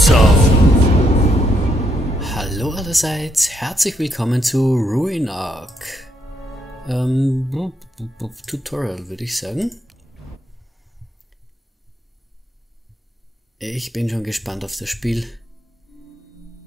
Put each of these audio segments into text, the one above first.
Zone. Hallo allerseits, herzlich willkommen zu Ruin Arc. Ähm, Tutorial würde ich sagen. Ich bin schon gespannt auf das Spiel.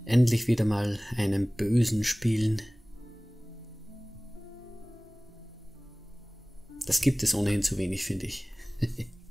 Endlich wieder mal einen Bösen spielen. Das gibt es ohnehin zu wenig, finde ich.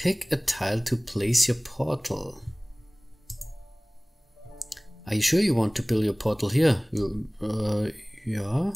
Pick a tile to place your portal. Are you sure you want to build your portal here? Uh, yeah.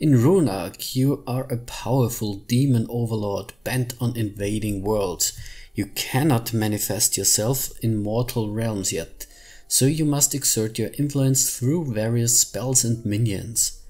In Runark, you are a powerful demon overlord bent on invading worlds. You cannot manifest yourself in mortal realms yet, so you must exert your influence through various spells and minions.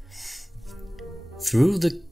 Through the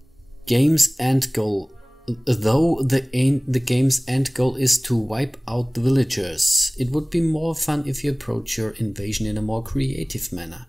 game's end goal, Though the, the game's end goal is to wipe out the villagers, it would be more fun if you approach your invasion in a more creative manner.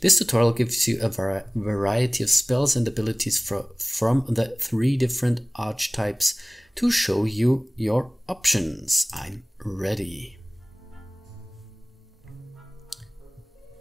This tutorial gives you a var variety of spells and abilities fro from the three different archetypes to show you your options. I'm ready.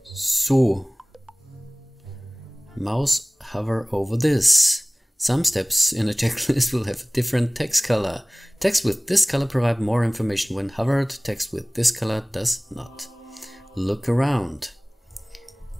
So, mouse hover over this. Some steps in a checklist will have a different text color. Text with this color provide more information when hovered, text with this color does not. Look around.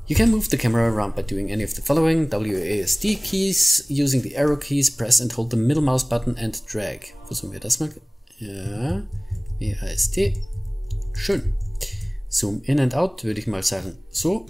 You can move the camera around by doing any of the following WASD keys, using the arrow keys, press and hold the middle mouse button and drag. Versuchen wir das mal. Ja, WASD. Schön. Zoom in and out würde ich mal sagen. So.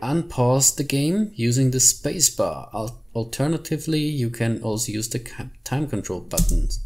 Unpause the game using the spacebar. Alternatively, you can also use the time control buttons.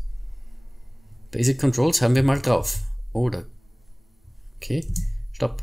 Basic Controls haben wir mal drauf. Oder. Okay. Stopp.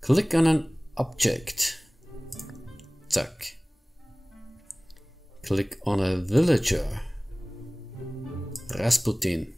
Click on an object. Zack. Click on a villager. Rasputin.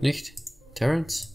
Nicht? Terence?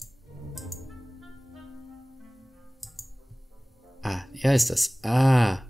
Ah, er ist das. Ah.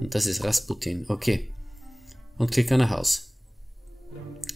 Und das ist Rasputin. Okay. Und klick on a house.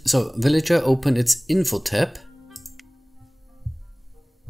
So, Villager open its info tab.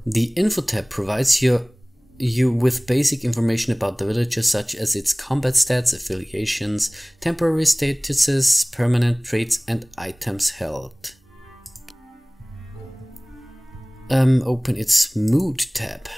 The info tab provides you, you with basic information about the villager such as its combat stats, affiliations, temporary statuses, permanent traits and items held. Um, open its mood tab.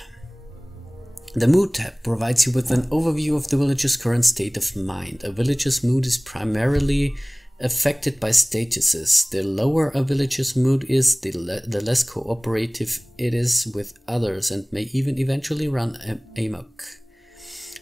The Mood tab provides you with an overview of the village's current state of mind. A village's mood is primarily affected by statuses. The lower a village's mood is, the, le the less cooperative it is with others and may even eventually run amok.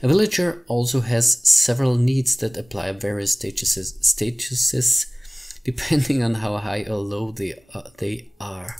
A villager also has several needs that apply various statuses, statuses depending on how high or low they, uh, they are.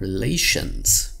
Relations.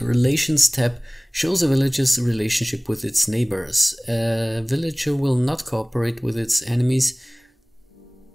Relations tab shows a village's relationship with its neighbors. A villager will not cooperate with its enemies,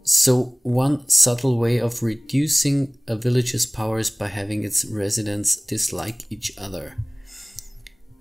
so one subtle way of reducing a village's power is by having its residents dislike each other.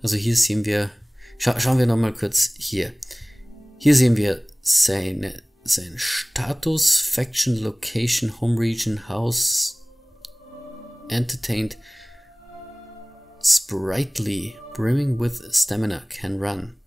Also hier sehen wir, scha schauen wir nochmal kurz hier. Hier sehen wir seine, sein Status, Faction, Location, Home Region, House, Entertained, sprightly, brimming with stamina, can run.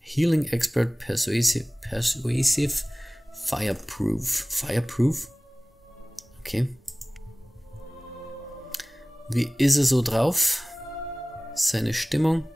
Healing expert, persuasive, persuasive, fireproof. Fireproof? Okay. Wie ist er so drauf? Seine Stimmung?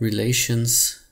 Relations?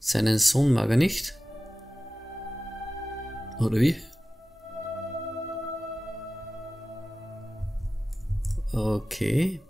Seinen Sohn mag er nicht? Oder wie? Okay.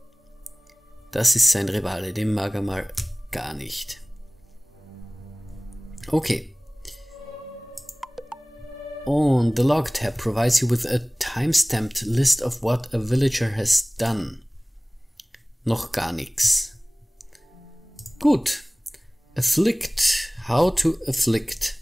Das ist sein Rivale, den mag er mal gar nicht. Okay. Und the log tab provides you with a time-stamped list of what a villager has done. Noch gar nichts. Gut. Afflict. How to afflict.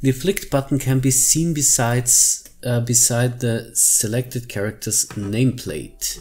The afflict button can be seen besides uh, beside the selected character's nameplate.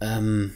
Ähm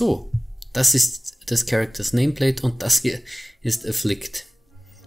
So, das ist das Characters Nameplate und das hier ist Afflict.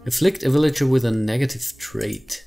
Afflict a villager with a negative trait.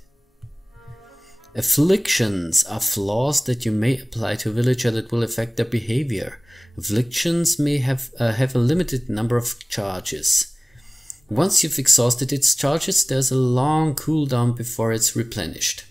Afflictions are flaws that you may apply to a villager that will affect their behavior. Afflictions may have, uh, have a limited number of charges. Once you've exhausted its charges, there's a long cooldown before it's replenished.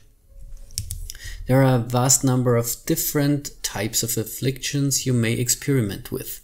There are a vast number of different types of afflictions you may experiment with.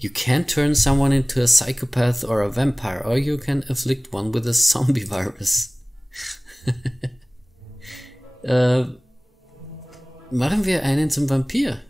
You can turn someone into a psychopath or a vampire, or you can afflict one with a zombie virus. äh, machen wir einen zum Vampir.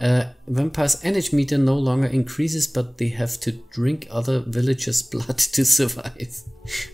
Uh, vampires' energy meter no longer increases, but they have to drink other villagers' blood to survive.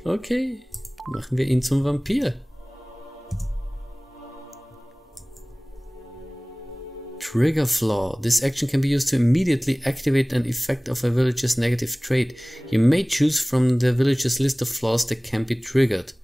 Okay, machen wir ihn zum Vampir. Trigger flaw. This action can be used to immediately activate an effect of a villager's negative trait. You may choose from the villager's list of flaws that can be triggered.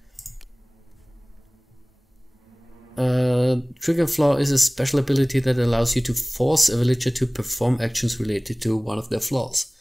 Uh, trigger flaw is a special ability that allows you to force a villager to perform actions related to one of their flaws.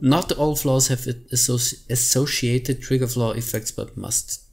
Not all flaws have associ associated trigger flaw effects but must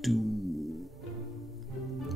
do...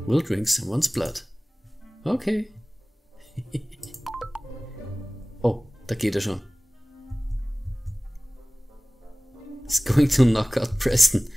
Will drink someone's blood. Okay. oh, da geht er schon. It's going to knock out Preston.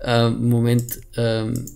ähm, Moment. Ähm,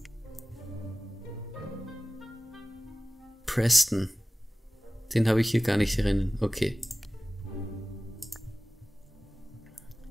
Preston. Den habe ich hier gar nicht drinnen. Okay.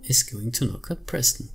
Is going to knock out Preston.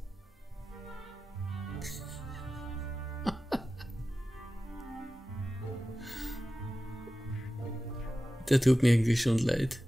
Tut mir irgendwie schon leid.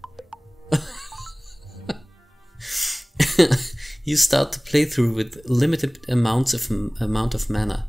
you start the playthrough with limited amounts of amount of mana.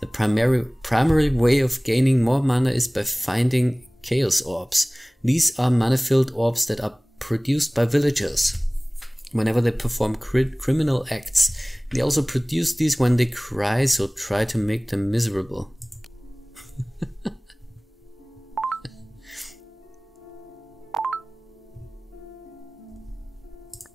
The primary primary way of gaining more mana is by finding chaos orbs. These are mana-filled orbs that are produced by villagers whenever they perform cri criminal acts. They also produce these when they cry, so try to make them miserable.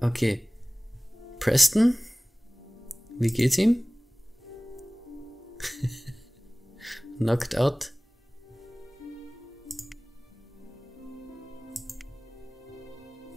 Okay. Preston? Wie geht's ihm? Knocked out.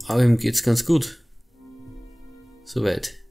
Aber ihm geht's ganz gut. Soweit.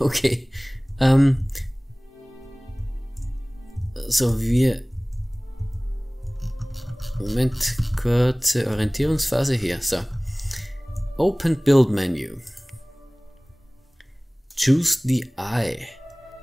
Okay. Ähm. So, wir... Moment, kurze Orientierungsphase hier. So. Open build menu. Choose the eye.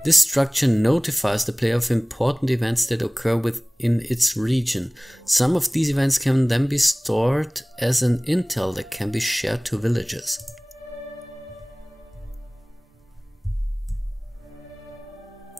This structure notifies the player of important events that occur within its region. Some of these events can then be stored as an intel that can be shared to villagers.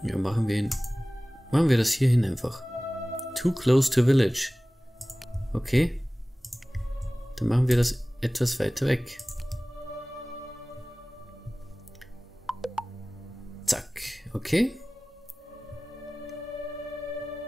Ja, machen wir ihn. Machen wir das hier hin einfach. Too close to village. Okay. Dann machen wir das etwas weiter weg. Zack, okay.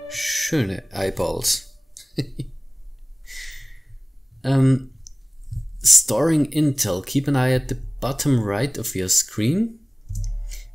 Schöne Eyeballs. um, storing Intel. Keep an eye at the bottom right of your screen.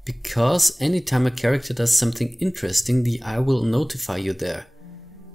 Because anytime a character does something interesting, the eye will notify you there.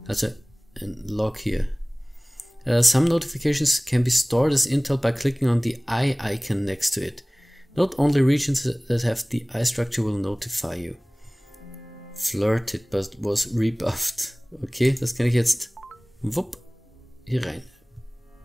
Also ein Log hier. Uh, some notifications can be stored as intel by clicking on the eye icon next to it. Not only regions that have the eye structure will notify you. Flirted, but was rebuffed. Okay, das kann ich jetzt wupp hier rein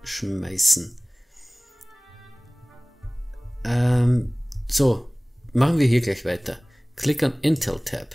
schmeißen. Ähm, so, machen wir hier gleich weiter. Click on Intel tab.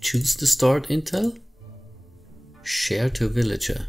Choose the stored Intel. Share to Villager.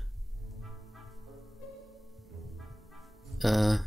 Äh,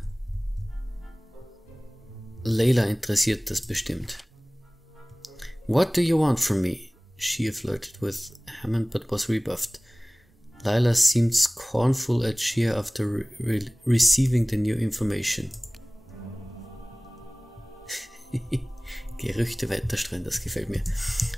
Layla interessiert das bestimmt. What do you want from me? She flirted with Hammond but was rebuffed. Lila seemed scornful at Shia after re re receiving the new information. Gerüchte weiter streuen, das gefällt mir.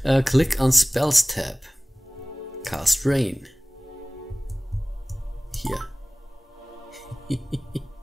Uh, click on Spells tab. Cast Rain. Hier.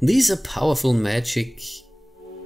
These are powerful magic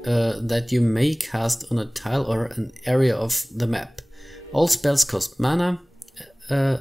uh, that you may cast on a tile or an area of the map. All spells cost mana, uh,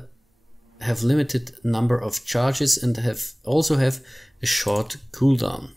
have limited number of charges and have also have a short cooldown.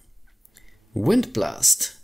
Wind Blast.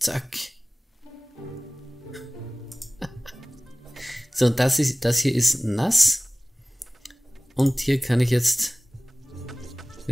Zack. so, das, ist, das hier ist nass. Und hier kann ich jetzt,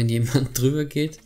wenn jemand drüber geht,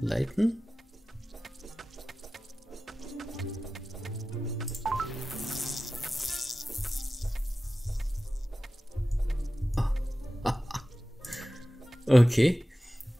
leiten. Okay.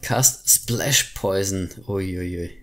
Cast Splash Poison. Uiuiui.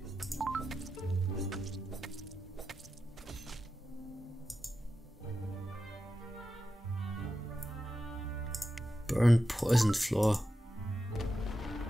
Burn Poison Floor.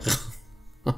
Ach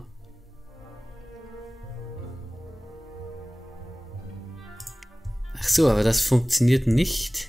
so, aber das funktioniert nicht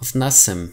auf nassem.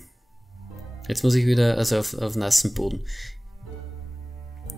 Jetzt muss ich wieder, also auf, auf nassem Boden.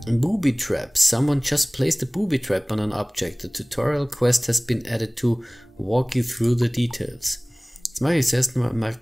Booby trap. Someone just placed a booby trap on an object. A tutorial quest has been added to walk you through the details. Jetzt mache ich zuerst mal, mal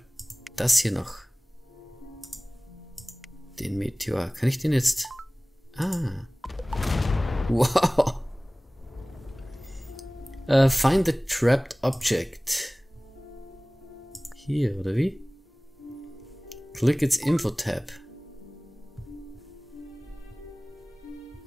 das hier noch. Den Meteor. Kann ich den jetzt... Ah. Wow. Uh, find the trapped object. Hier, oder wie? Click its Info tab.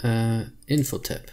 äh, Info-Tab.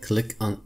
Click on.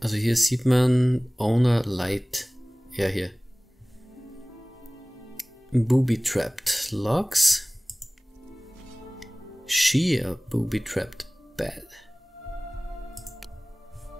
Also hier sieht man Owner Light. Ja, hier. Booby Trapped Logs. Sheer Booby Trapped Bed.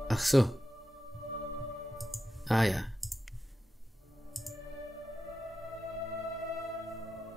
Ach so. Ah ja.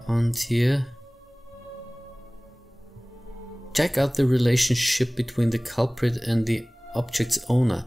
Und hier Check out the relationship between the culprit and the object's owner.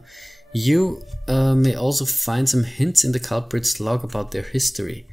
You uh, may also find some hints in the culprit's log about their history.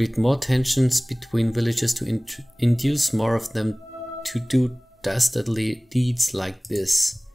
Create more tensions between villagers to in induce more of them to do dastardly deeds like this.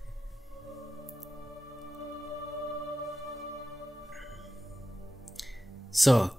So,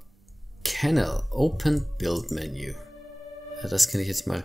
Kennel, Open Build Menu. Das kann ich jetzt mal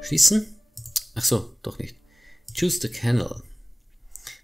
schließen. Ach so, doch nicht. Choose the kennel.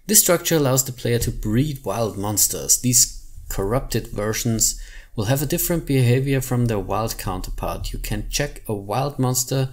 This structure allows the player to breed wild monsters. These corrupted versions will have a different behavior from their wild counterpart. You can check a wild monster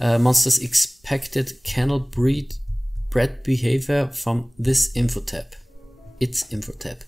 uh, monster's expected kennel breed bred behavior from this info tab. Its info tab.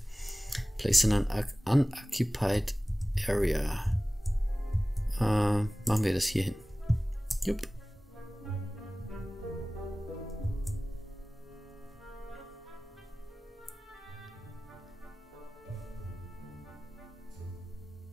Place in an unoccupied area. Uh, machen wir das hier hin. Jupp.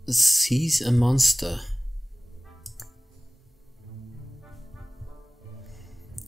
Seize a monster.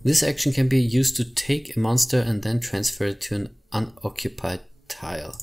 This action can be used to take a monster and then transfer it to an unoccupied tile.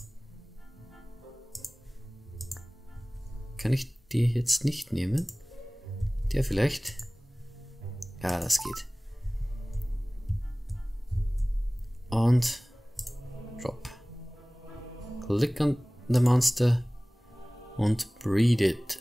Kann ich die jetzt nicht nehmen? Der vielleicht? Ja, das geht. Und drop. Click on the monster und breed it.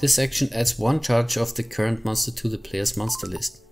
This action adds one charge of the current monster to the player's monster list.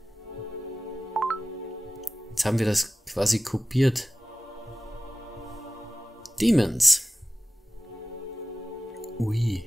Jetzt haben wir das quasi kopiert. Demons. Ui.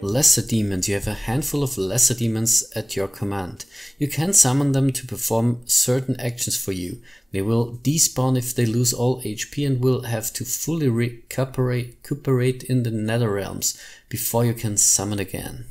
Lesser demons. You have a handful of lesser demons at your command. You can summon them to perform certain actions for you. They will despawn if they lose all HP and will have to fully recuperate, in the nether realms before you can summon again.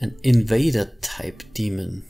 An Invader Type Demon.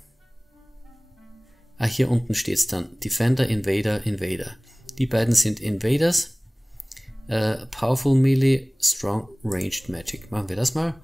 Ah, hier unten steht's dann. Defender, Invader, Invader. Die beiden sind Invaders. Uh, powerful Melee, Strong Ranged Magic. Machen wir das mal.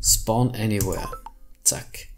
Spawn Anywhere. Zack.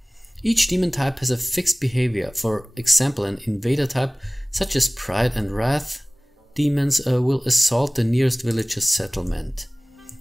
Each demon type has a fixed behavior. For example, an invader type, such as Pride and Wrath, demons uh, will assault the nearest village's settlement.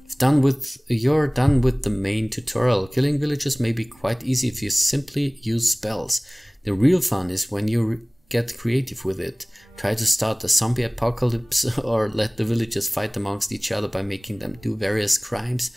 If done with, you're done with the main tutorial. Killing villagers may be quite easy if you simply use spells. The real fun is when you get creative with it. Try to start a zombie apocalypse or let the villagers fight amongst each other by making them do various crimes.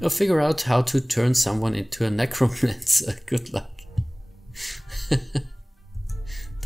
Or figure out how to turn someone into a necromancer. Good luck.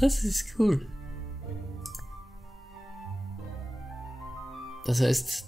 das ist cool. Das heißt,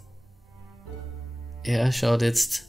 er schaut jetzt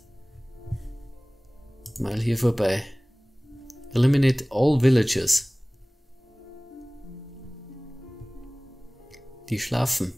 mal hier vorbei. Eliminate all villages. Die schlafen.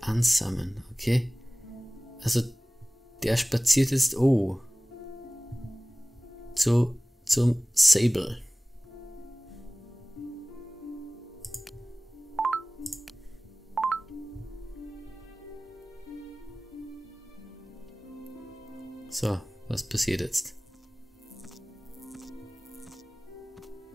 Ansammeln, okay. Also der spaziert jetzt, oh, zu, zum Sable. So, was passiert jetzt?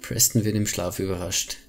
Preston wird im Schlaf überrascht.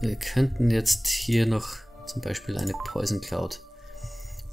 Wir könnten jetzt hier noch zum Beispiel eine Poison Cloud.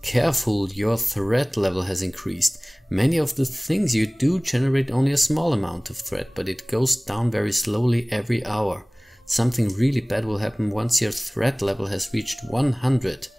Careful, your threat level has increased. Many of the things you do generate only a small amount of threat, but it goes down very slowly every hour. Something really bad will happen once your threat level has reached 100.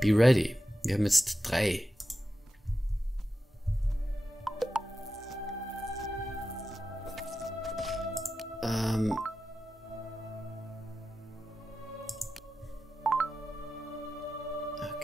Be ready. Wir haben jetzt drei. Ähm,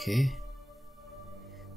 Okay.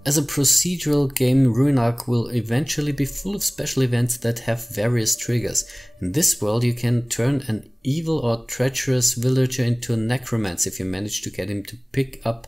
As a procedural game, Ruinark will eventually be full of special events that have various triggers. In this world you can turn an evil or treacherous villager into a necromancer if you manage to get him to pick up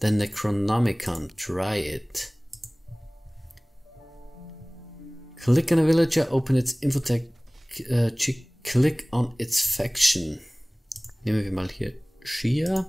the Necronomicon. Try it. Click on a villager, open its infotech, uh, click on its faction. Nehmen wir mal hier Shia.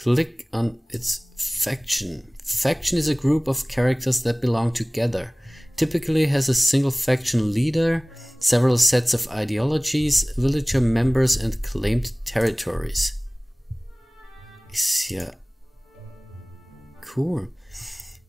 Click on its faction. Faction is a group of characters that belong together. Typically has a single faction leader, several sets of ideologies, villager members and claimed territories. Cool.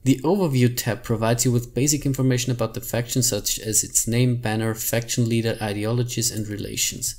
The Overview tab provides you with basic information about the faction such as its name, banner, faction leader, ideologies and relations.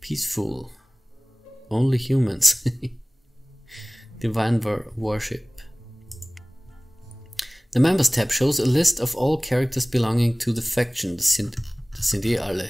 Peaceful. Only humans. Divine Worship. The Members tab shows a list of all characters belonging to the faction. Das sind, eh alle.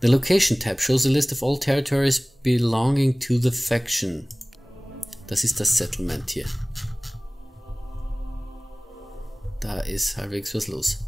The Location tab shows a list of all territories belonging to the faction. Das ist das Settlement hier. Da ist halbwegs was los.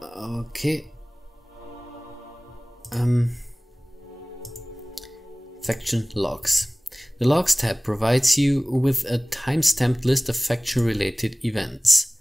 Okay. Um, faction logs. The logs tab provides you with a timestamped list of faction related events.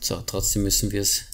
So, trotzdem müssen wir es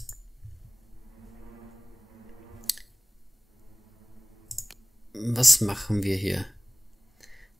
Was machen wir hier?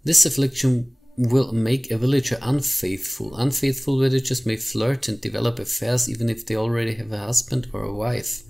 This affliction will make a villager unfaithful. Unfaithful villagers may flirt and develop affairs even if they already have a husband or a wife.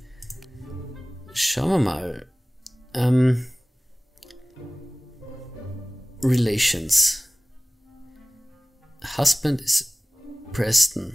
Schauen wir mal. Ähm, Relations. Husband ist Preston.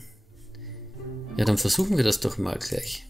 Ja, dann versuchen wir das doch mal gleich.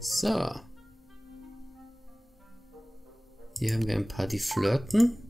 So. Hier haben wir ein paar, die flirten.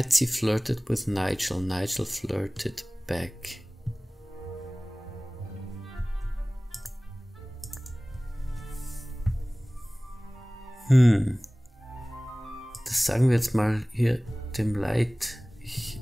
Patsy flirted with Nigel. Nigel flirted back. Hm. Das sagen wir jetzt mal hier dem Leid. Ich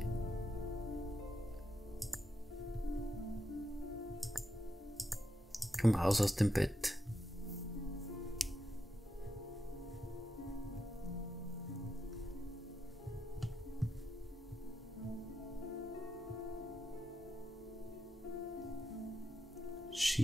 komm raus aus dem Bett.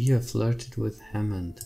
Shia flirted with Hammond.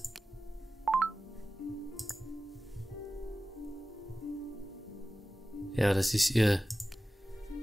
Ja, das ist ihr.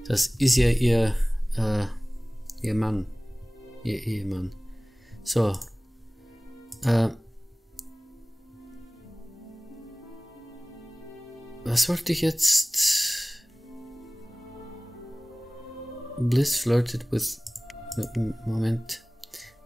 Das ist ja ihr. Äh, ihr Mann. Ihr Ehemann. So. Äh, was wollte ich jetzt? Bliss flirted with. Moment.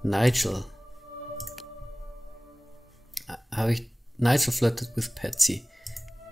Nigel. Habe ich. Nigel flirted with Patsy.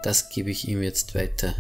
Das gebe ich ihm jetzt weiter.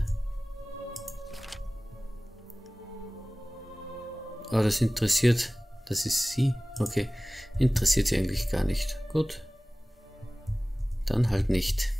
Oh, das interessiert. Das ist sie. Okay. Interessiert sie eigentlich gar nicht. Gut. Dann halt nicht.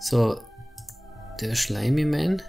So. Der Schleimy Man.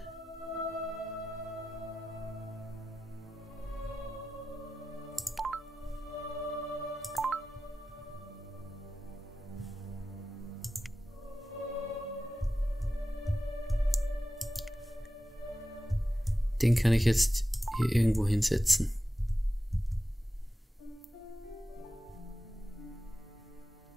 Den kann ich jetzt hier irgendwo hinsetzen.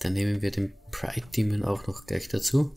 Dann nehmen wir den Pride Demon auch noch gleich dazu.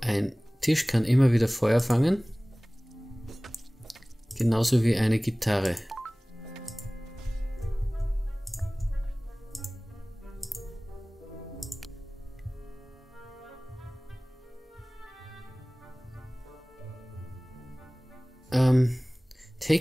Ein Tisch kann immer wieder Feuer fangen. Genauso wie eine Gitarre.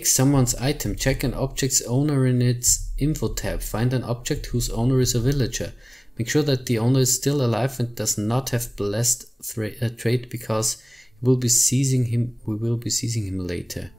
Someone's item. Check an object's owner in its info tab. Find an object whose owner is a villager. Make sure that the owner is still alive and does not have blessed uh, trait because we will be seizing him. We will be seizing him later.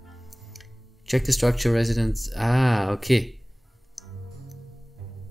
Check the structure residence. Ah, okay.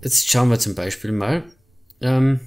Jetzt schauen wir zum Beispiel mal. Ähm,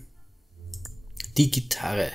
die Gitarre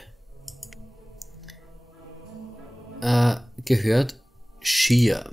äh, gehört Shia.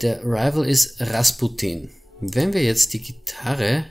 Der Rival ist Rasputin. Wenn wir jetzt die Gitarre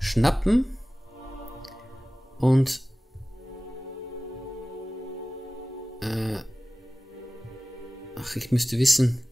schnappen und äh, ach, ich müsste wissen,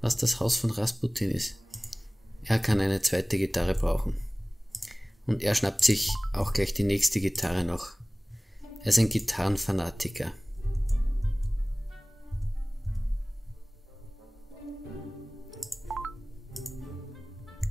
was das Haus von Rasputin ist. Er kann eine zweite Gitarre brauchen. Und er schnappt sich auch gleich die nächste Gitarre noch. Er ist ein Gitarrenfanatiker.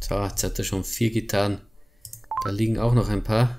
So, jetzt hat er schon vier Gitarren. Da liegen auch noch ein paar.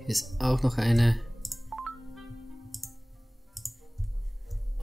Hier ist auch noch eine.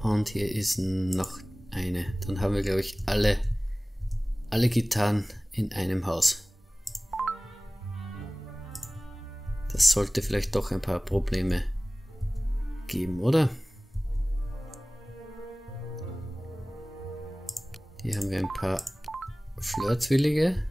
Und hier ist noch eine. Dann haben wir, glaube ich, alle, alle Gitarren in einem Haus. Das sollte vielleicht doch ein paar Probleme geben, oder? Hier haben wir ein paar Flirtwillige.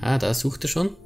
Ah, da sucht er schon.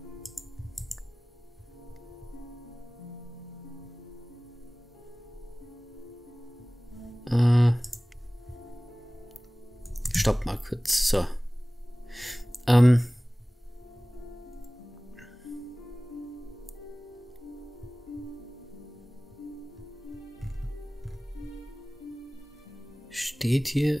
Hier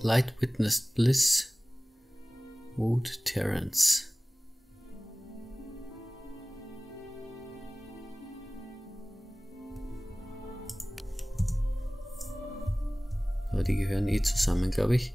Light Witnessed Bliss Wood Terrence. Aber die gehören eh zusammen, glaube ich.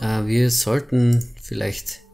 Äh, wir sollten vielleicht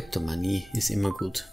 Kleptomanie ist immer gut.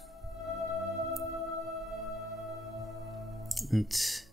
Und...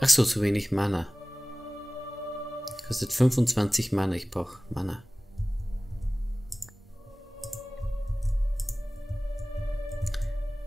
Ach so, zu wenig Mana. Kostet 25 Mana, ich brauche Mana.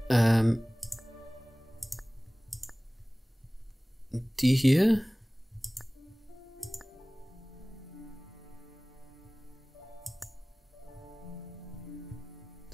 Ähm... Die hier...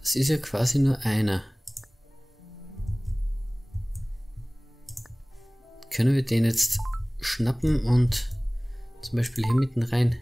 Das ist ja quasi nur einer. Können wir den jetzt schnappen und zum Beispiel hier mitten rein?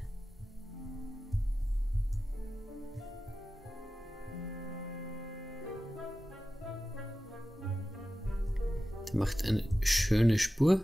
Der macht eine schöne Spur.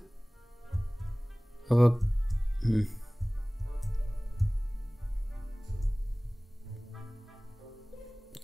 Aber... Hm.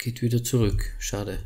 Geht wieder zurück. Schade.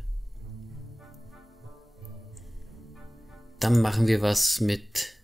Dann machen wir was mit...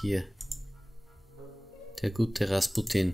Hier. Der gute Rasputin.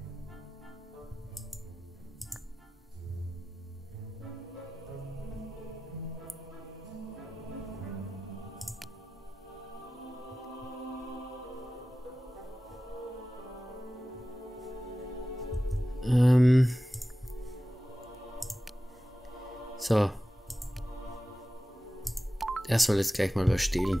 Soll jetzt gleich mal was stehlen.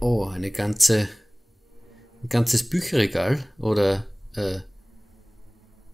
Oh, eine ganze, ein ganzes Bücherregal oder äh,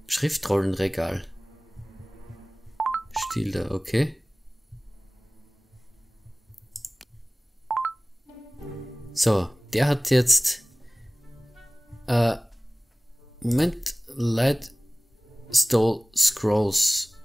Schriftrollenregal. Stiel da, okay. So, der hat jetzt äh, Moment, Light Stole Scrolls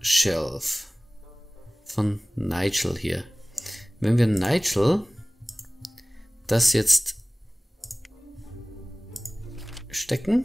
Shelf von Nigel hier. Wenn wir Nigel das jetzt stecken,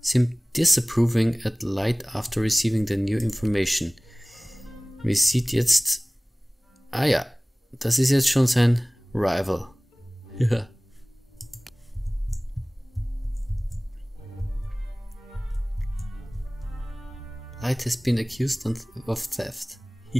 seem disapproving at light after receiving the new information. Wie sieht jetzt, ah ja, das ist jetzt schon sein Rival. Ja. Light has been accused of theft.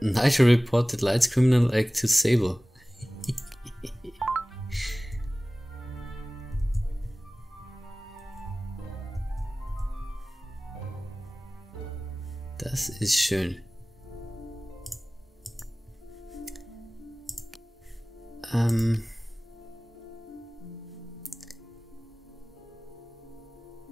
Nigel reported Light's criminal act to Sable. das ist schön. Ähm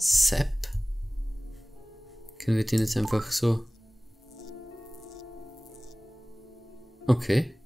Sepp. Können wir den jetzt einfach so... Okay.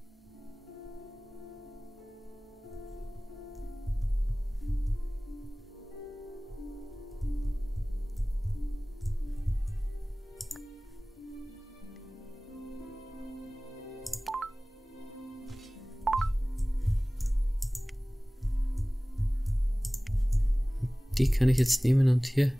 Kann ich jetzt nehmen und hier,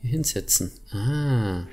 hier hinsetzen. Ah.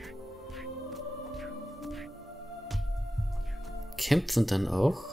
Kämpfen dann auch.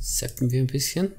Zappen wir ein bisschen.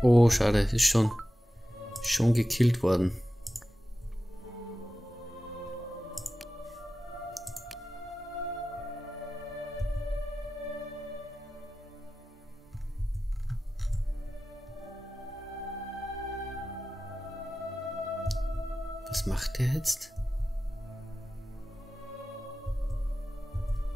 Oh, schade, ist schon, schon gekillt worden.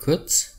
Kurz.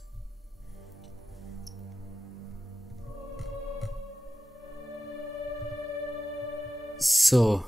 So.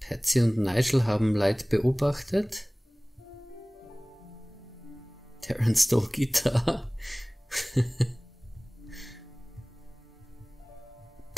Patsy und Nigel haben Light beobachtet. Terence Stoll Guitar.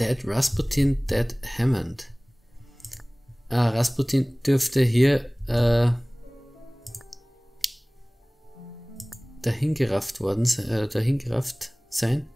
Dead Rasputin, Dead Hammond. Ah, Rasputin dürfte hier äh, dahingerafft worden, äh, dahingerafft sein.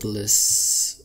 Bless.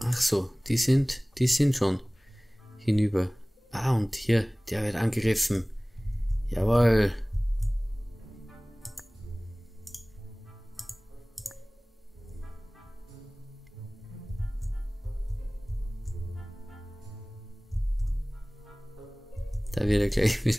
Ach so, die sind, die sind schon hinüber. Ah, und hier, der wird angegriffen. Jawohl. Da wird er gleich wieder,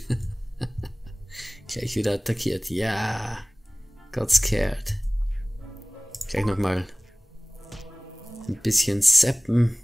gleich wieder attackiert. Ja, got scared. Gleich nochmal ein bisschen seppen.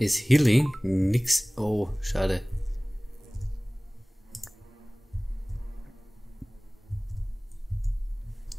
Ist Healing? Nix. Oh, schade.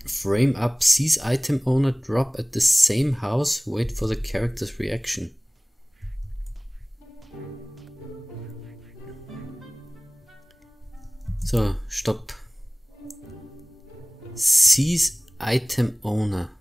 Frame up, seize item owner, drop at the same house, wait for the character's reaction. So, stopp. Seize item owner.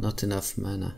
Not enough mana.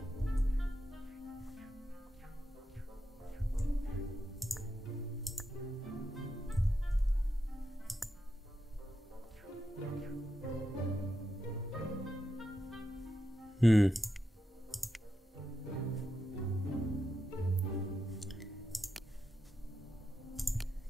Hm.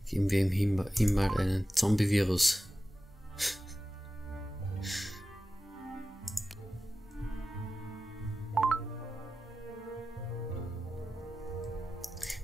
Geben wir ihm, mal einen Zombie-Virus.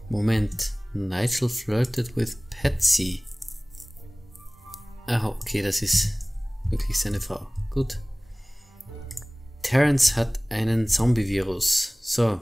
Moment. Nigel flirted with Patsy. Ah, okay, das ist wirklich seine Frau. Gut. Terence hat einen Zombie-Virus. So.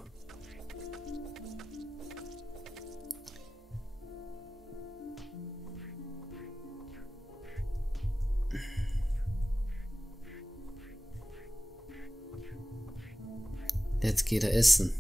Jetzt geht er essen.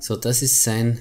So, das ist sein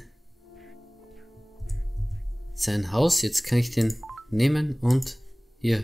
sein Haus. Jetzt kann ich den nehmen und hier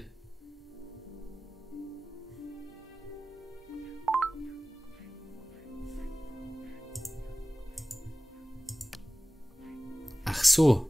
so.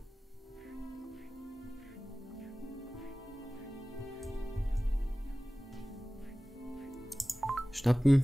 Schnappen.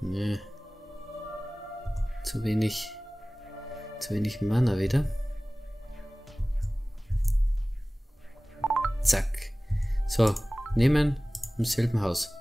Nee. Zu wenig. Zu wenig Mana wieder. So, nehmen im selben Haus.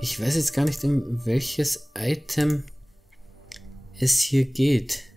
Ich weiß jetzt gar nicht, um welches Item es hier geht.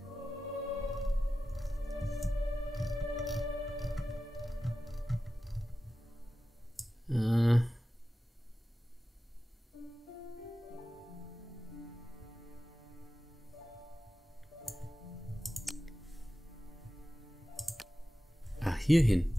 Hier hin.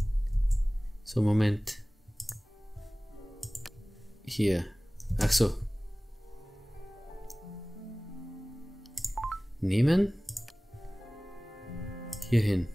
So, Moment. Hier. Ach so. Nehmen. Hier hin.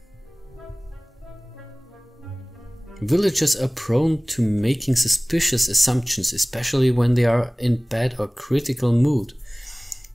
Villagers are prone to making suspicious assumptions, especially when they are in bad or critical mood.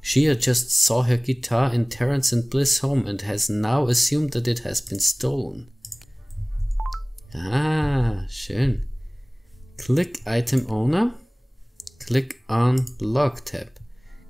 Shia just saw her guitar in Terence and Bliss home and has now assumed that it has been stolen. Ah, schön. Click Item Owner. Click on Log tab.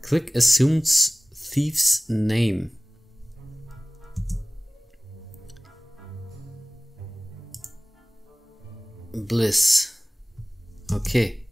Click Assumes Thief's Name. Bliss. Okay.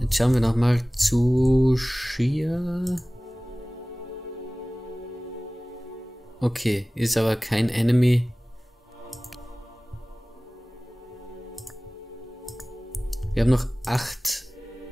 Jetzt schauen wir nochmal zu Shia. Okay, ist aber kein Enemy. Wir haben noch acht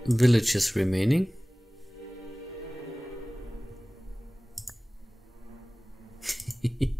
Villages remaining.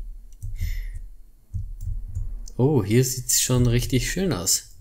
oh, hier sieht es schon richtig schön aus.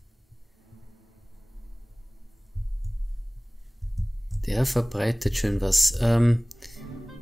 Der verbreitet schön was. Ähm,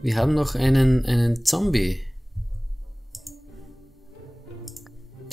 wir haben noch einen, einen Zombie.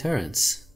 Terence.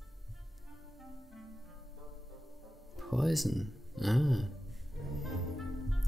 Poison. Ah.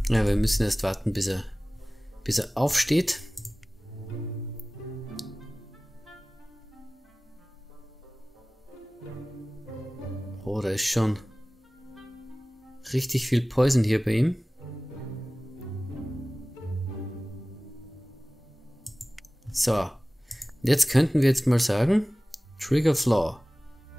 Ja, wir müssen erst warten, bis er, bis er aufsteht. Oh, da ist schon richtig viel Poison hier bei ihm. So, jetzt könnten wir jetzt mal sagen, Trigger Flaw.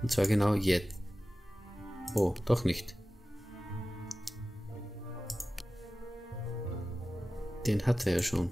Und zwar genau jetzt. Oh, doch nicht. Den hat er ja schon.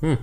Hm.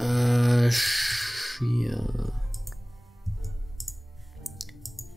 Äh, Schier.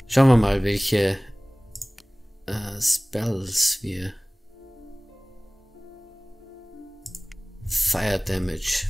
Schauen wir mal, welche äh, Spells wir Fire Damage.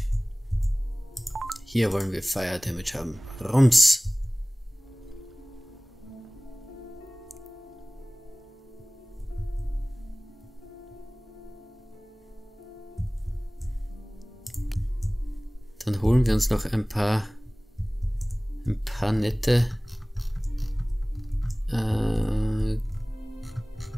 Hier wollen wir Fire Damage haben. Rums. Dann holen wir uns noch ein paar ein paar nette äh,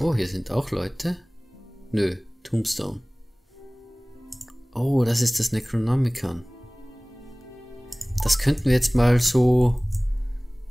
Oh, hier sind auch Leute. Nö, Tombstone. Oh, das ist das Necronomicon. Das könnten wir jetzt mal so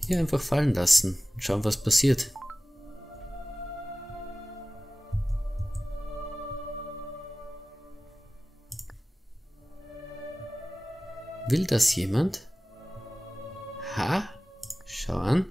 hier einfach fallen lassen und schauen, was passiert. Will das jemand? Ha? Schau an.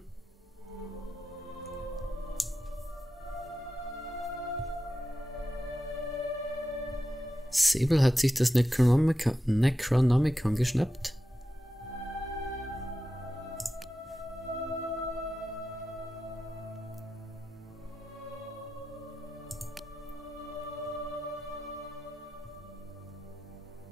Sable hat sich das Necronomicon, Necronomicon geschnappt.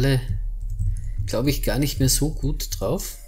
Alle, glaube ich, gar nicht mehr so gut drauf.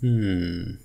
Hmm.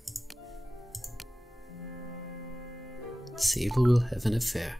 Sable will have an affair.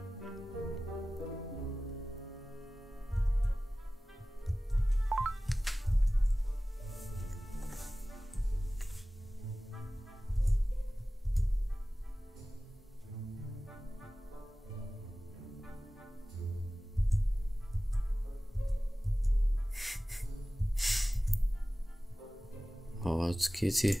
Geht sie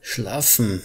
schlafen.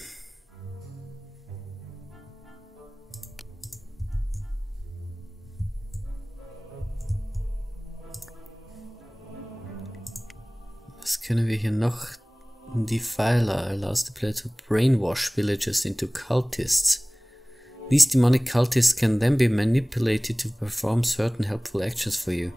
Was können wir hier noch? Defiler allows the player to brainwash villagers into cultists. These demonic cultists can then be manipulated to perform certain helpful actions for you.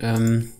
Ähm,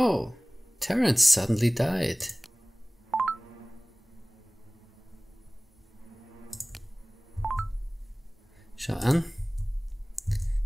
Oh, Terence suddenly died. Schau an.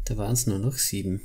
Da waren es nur noch sieben.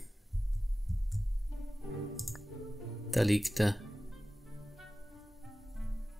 Da liegt er.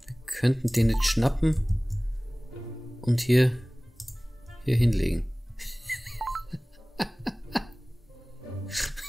Wir könnten den jetzt schnappen und hier, hier hinlegen.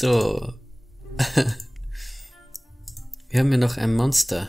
So. Wir haben hier noch ein Monster.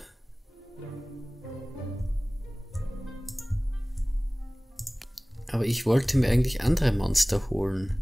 Aber ich wollte mir eigentlich andere Monster holen.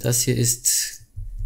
Das hier ist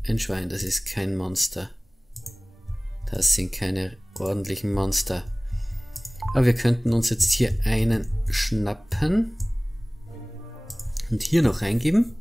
ein Schwein, das ist kein Monster. Das sind keine ordentlichen Monster. Aber wir könnten uns jetzt hier einen schnappen und hier noch reingeben.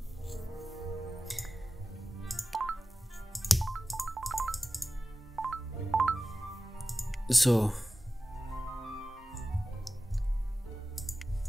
So.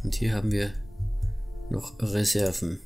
Und hier haben wir noch Reserven.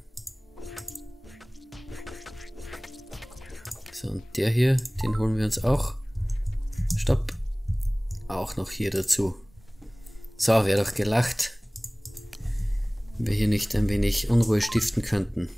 So, und der hier, den holen wir uns auch. Stopp. Auch noch hier dazu. So, wäre doch gelacht, wenn wir hier nicht ein wenig Unruhe stiften könnten.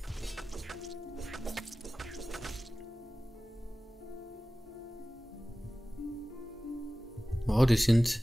Wow, die sind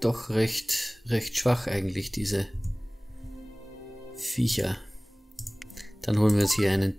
doch recht, recht schwach eigentlich, diese Viecher. Dann holen wir uns hier einen,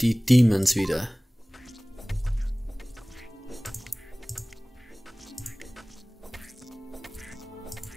die Demons wieder.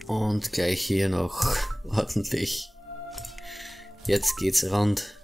Und gleich hier noch ordentlich. Jetzt geht's rund.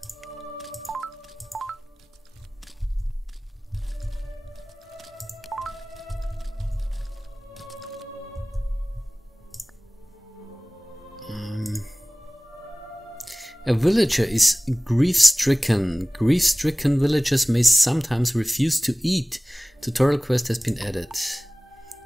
A villager is grief-stricken. Grief-stricken villagers may sometimes refuse to eat. Tutorial quest has been added.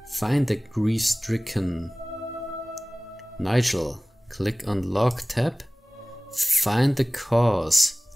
Find the grief-stricken. Nigel, click on log tab, find the cause.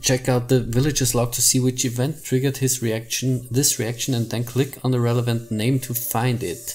Check out the villager's log to see which event triggered his reaction, this reaction and then click on the relevant name to find it.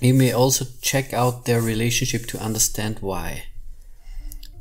You may also check out their relationship to understand why.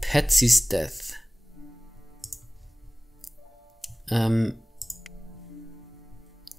Patsy's death. Ähm,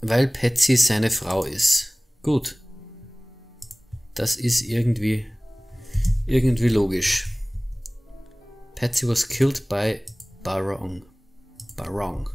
weil Patsy seine Frau ist. Gut. Das ist irgendwie, irgendwie logisch. Patsy was killed by Barong. Barong.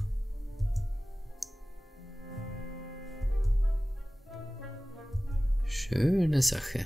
Schöne Sache.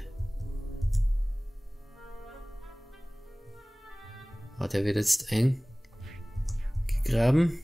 Ah, der wird jetzt eingegraben.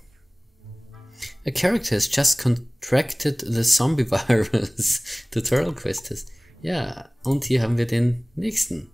A character has just contracted the zombie virus. Tutorial quest test. Ja, und hier haben wir den nächsten.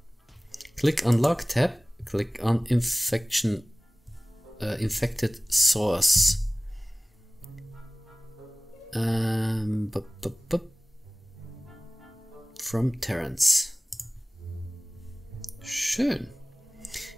Click on Log Tab, click on Infection, uh, Infected Source. Um, bup, bup, bup. From Terence. Schön.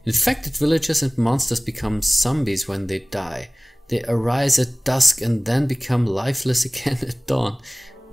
Infected villagers and monsters become zombies when they die. They arise at dusk and then become lifeless again at dawn.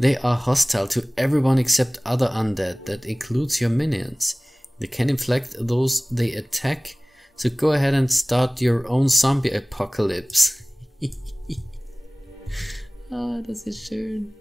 They are hostile to everyone except other undead, that includes your minions. They can inflict those they attack, so go ahead and start your own zombie apocalypse. ah, das ist schön.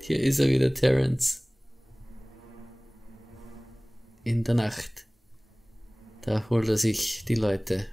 Hier ist er wieder, Terence. In der Nacht. Da holt er sich die Leute.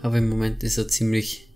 Aber im Moment ist er ziemlich,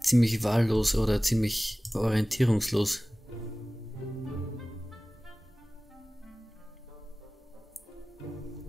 ziemlich wahllos oder ziemlich orientierungslos.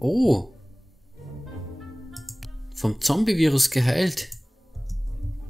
Oh! Vom Zombie-Virus geheilt.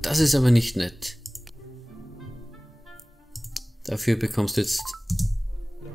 Das ist aber nicht nett. Dafür bekommst du jetzt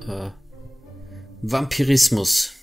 äh, Vampirismus.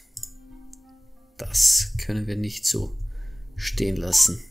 Das können wir nicht so stehen lassen.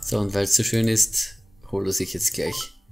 so, und weil es so schön ist, holt er sich jetzt gleich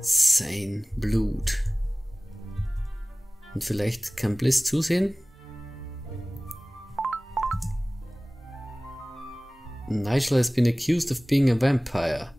sein Blut. Und vielleicht kann Bliss zusehen. Nigel has been accused of being a vampire.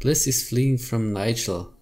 Bliss is fleeing from Nigel.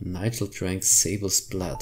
Nigel drank Sable's blood.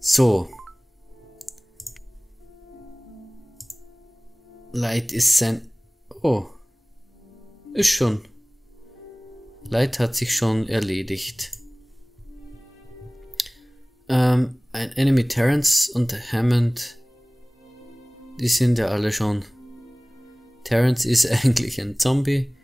So. Light is sent. Oh. Ist schon. Light hat sich schon erledigt. Ähm, ein Enemy Terrence und Hammond, die sind ja alle schon. Terrence ist eigentlich ein Zombie.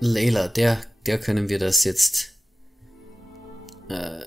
Layla, der, der können wir das jetzt, äh,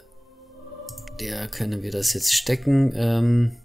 der können wir das jetzt stecken. Ähm,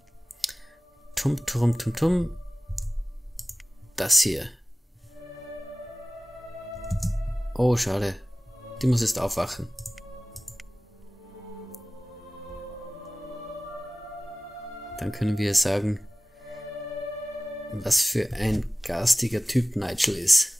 tum, tum, tum, tum. Das hier. Oh, schade. Die muss jetzt aufwachen. Dann können wir sagen, was für ein garstiger Typ Nigel ist.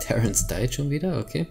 Terence died schon wieder, okay.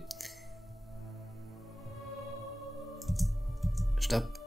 Stopp.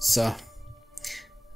So.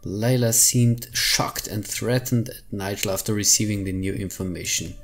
Layla seemed shocked and threatened at Nigel after receiving the new information.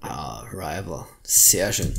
Ah, Rival. Sehr schön.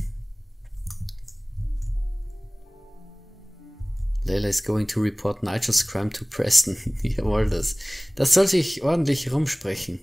Layla is going to report Nigel's crime to Preston. Jawohl, das. Das soll sich ordentlich rumsprechen.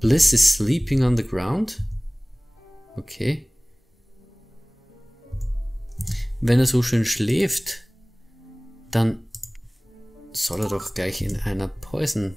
Bliss is sleeping on the ground. Okay. Wenn er so schön schläft, dann soll er doch gleich in einer Poison,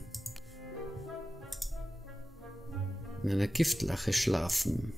in einer Giftlache schlafen.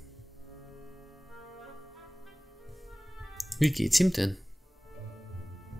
Wie geht's ihm denn?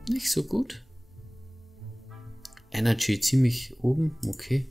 Nicht so gut. Energy ziemlich oben, okay.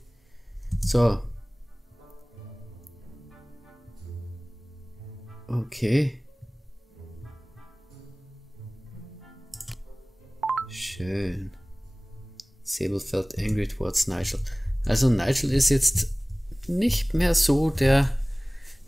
So. Okay. Schön. Sable felt angry towards Nigel. Also Nigel ist jetzt nicht mehr so der,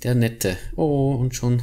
der Nette. Oh, und schon...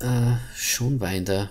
Äh, schon weint er.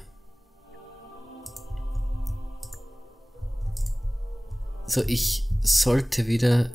So, ich sollte wieder...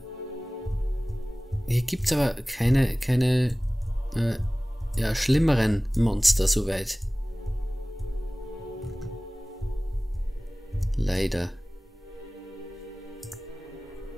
Hier gibt es aber keine, keine äh, ja, schlimmeren Monster soweit. Leider.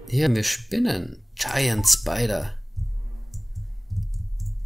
Hier haben wir Spinnen. Giant Spider.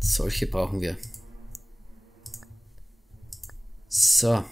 Solche brauchen wir. So.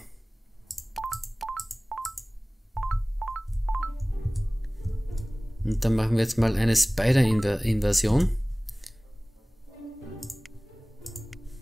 Und dann machen wir jetzt mal eine Spider-Invasion.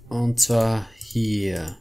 Und zwar hier.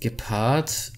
Gepaart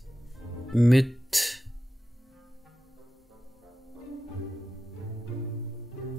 mit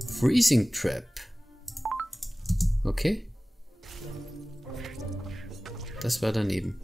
Freezing Trap. Okay. Das war daneben.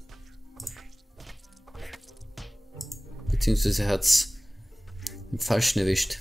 Beziehungsweise hat es im Falschen erwischt.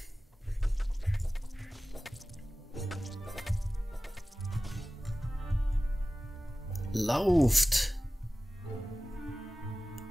Lauft!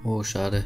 Oh, schade.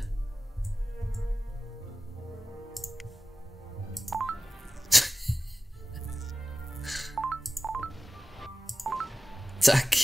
Zack.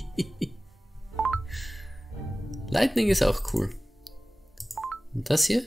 Lightning ist auch cool. Und das hier?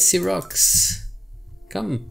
Icy Rocks. Komm.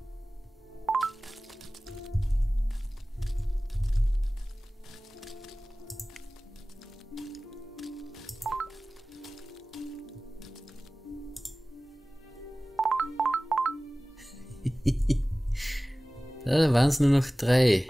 da waren es nur noch drei.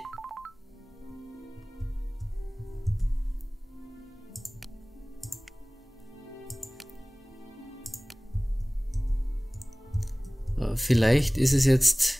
Vielleicht ist es jetzt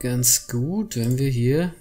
ganz gut, wenn wir hier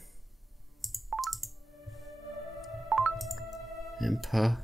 ein paar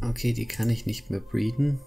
Okay, die kann ich nicht mehr breeden.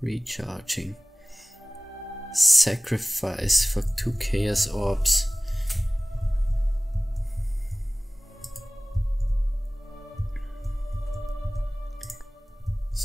Recharging. Sacrifice for two Chaos Orbs.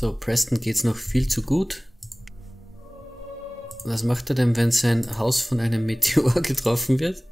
So, Preston geht's noch viel zu gut. Was macht er denn, wenn sein Haus von einem Meteor getroffen wird?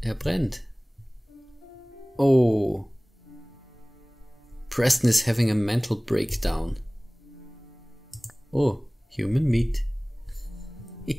Er brennt. Oh. Preston is having a mental breakdown. Oh, human meat.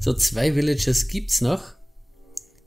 so, zwei Villagers gibt's noch.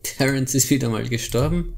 Terence ist wieder mal gestorben.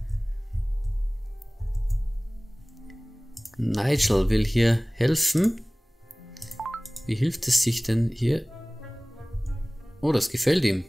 Nigel will hier helfen. Wie hilft es sich denn hier? Oh, das gefällt ihm.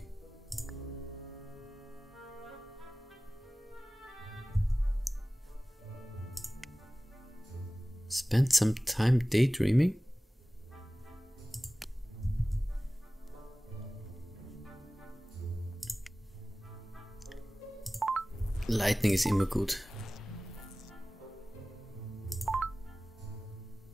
Spend some time daydreaming? Lightning ist immer gut.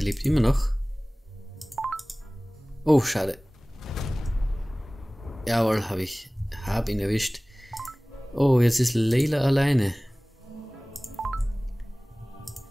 Der lebt immer noch. Oh, schade. Jawohl, habe ich. Hab ihn erwischt. Oh, jetzt ist Leila alleine.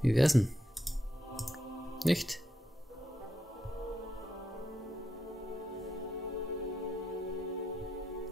Wie wär's denn? Nicht?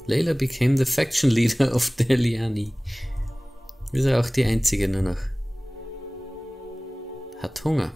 Layla became the faction leader of Deliani. Ist er auch die einzige nur noch. Hat Hunger.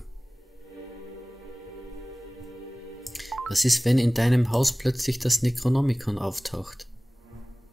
Was ist, wenn in deinem Haus plötzlich das Necronomicon auftaucht?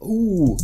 Uh,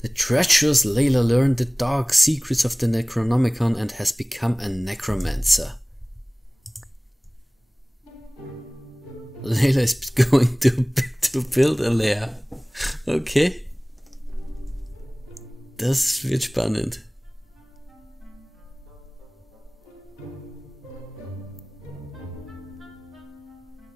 the treacherous Layla learned the dark secrets of the Necronomicon and has become a necromancer. Layla is going to, to build a lair. Okay. Das wird spannend.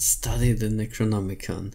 Study the Necronomicon.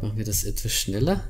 Machen wir das etwas schneller?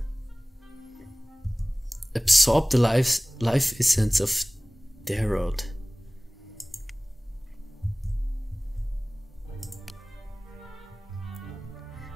Absorb the life, life essence of Darrod.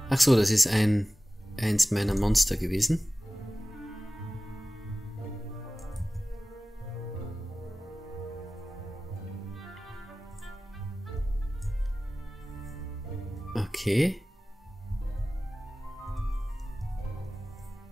Ach so, das ist ein eins meiner Monster gewesen. Okay.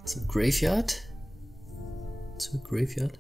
Zum Graveyard. Zur Graveyard.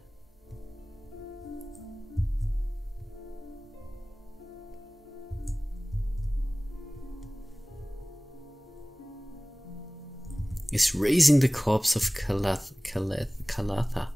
is raising the corpse of Kalath, Kalath, Kalatha.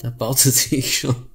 Da baut sie sich schon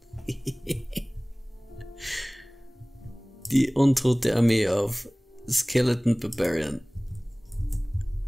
die untote Armee auf. Skeleton Barbarian.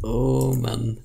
Oh Mann.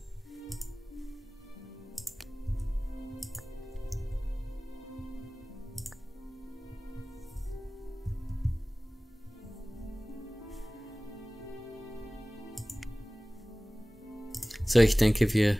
So, ich denke, wir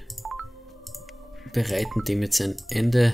bereiten dem jetzt ein Ende.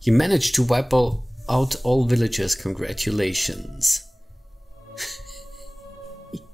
You managed to wipe all, out all villagers. Congratulations.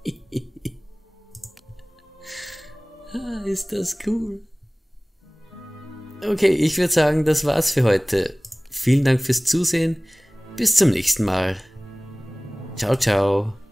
ah, ist das cool. Okay, ich würde sagen, das war's für heute. Vielen Dank fürs Zusehen. Bis zum nächsten Mal. Ciao, ciao.